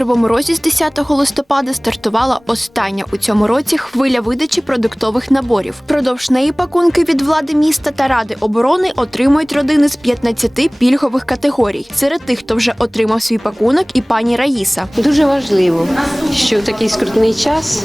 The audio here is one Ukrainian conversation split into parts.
Кривому Розі з 10 листопада стартувала остання у цьому році хвиля видачі продуктових наборів. Продовж неї пакунки від влади міста та ради оборони отримують родини з 15 пільгових категорій. Серед тих, хто вже отримав свій пакунок, і пані Раїса. Дуже важливо, що в такий скрутний час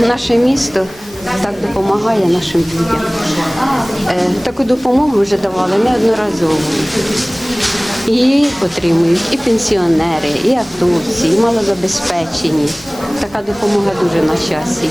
наше місто так допомагає нашим людям. Е, Таку допомогу вже давали неодноразово. І отримують і пенсіонери, і атовці, і малозабезпечені. Така допомога дуже на часі.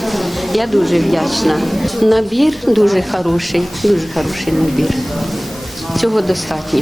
Я дуже вдячна. Набір дуже хороший, дуже хороший набір. Цього достатньо.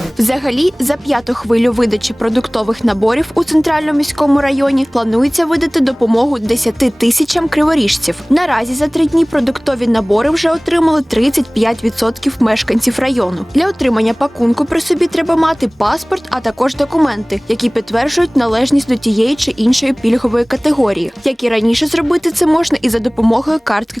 Взагалі, за п'яту хвилю видачі продуктових наборів у центральному міському районі планується видати допомогу 10 тисячам криворіжців. Наразі за три дні продуктові набори вже отримали 35% мешканців району. Для отримання пакунку при собі треба мати паспорт, а також документи, які підтверджують належність до тієї чи іншої пільгової категорії. Як і раніше зробити це можна і за допомогою картки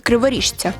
криворіжця.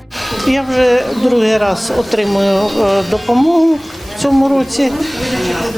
Я вже другий раз отримую е, допомогу цьому році.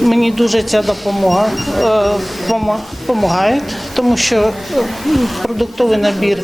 Мені дуже ця допомога допомагає, тому що е, продуктовий набір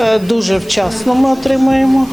е, дуже вчасно ми отримуємо.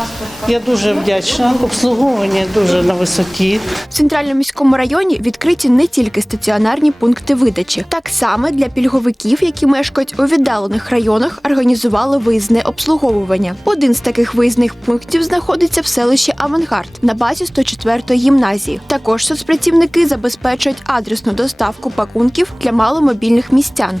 Я дуже вдячна. Обслуговування дуже на висоті. В центральному міському районі відкриті не тільки стаціонарні пункти видачі. Так само для пільговиків, які мешкають у віддалених районах, організували виїзне обслуговування. Один з таких виїзних пунктів знаходиться в селищі Авангард на базі 104-ї гімназії. Також соцпрацівники забезпечують адресну доставку пакунків для маломобільних містян.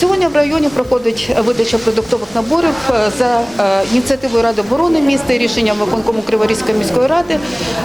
Сьогодні в районі проходить видача продуктових наборів е, за е, ініціативою Ради оборони міста і рішенням виконкому Криворізької міської ради.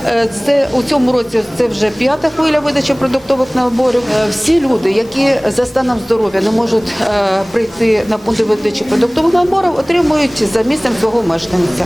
Е, Це у цьому році це вже п'ята хвиля видачі продуктових наборів. Е, Всі люди, які за станом здоров'я не можуть е, прийти на пункти видачі продуктових наборів, отримують за місцем свого мешканця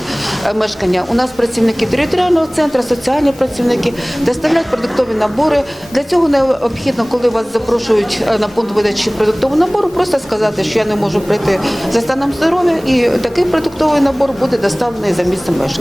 мешкання. У нас працівники територіального центру, соціальні працівники доставляють продуктові набори. Для цього необхідно, коли вас запрошують на пункт видачі продуктового набору, просто сказати, що я не можу прийти за станом здоров'я, і такий продуктовий набор буде доставлений за місцем мешкання.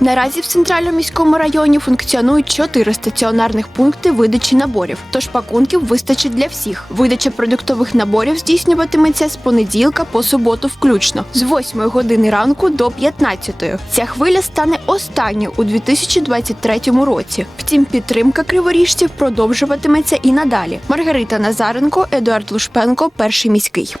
Наразі в центральному міському районі функціонують чотири стаціонарних пункти видачі наборів, тож пакунків вистачить для всіх. Видача продуктових наборів здійснюватиметься з понеділка по суботу включно, з 8 години ранку до 15. Ця хвиля стане останньою у 2023 році. Втім, підтримка криворіжців продовжуватиметься і надалі. Маргарита Назаренко, Едуард Лушпенко, перший міський.